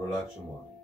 Relax your mind.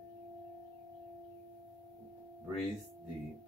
Breathe deep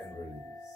and release.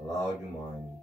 Allow your mind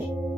Breathe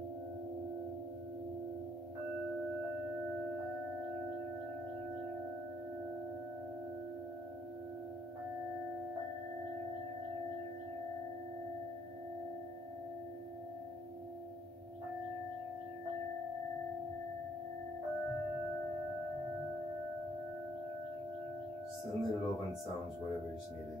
Sending love and sounds wherever is needed.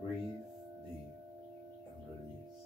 Breathe deep and release.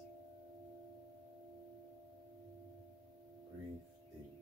Breathe deep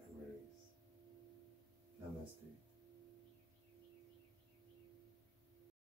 and release. Namaste.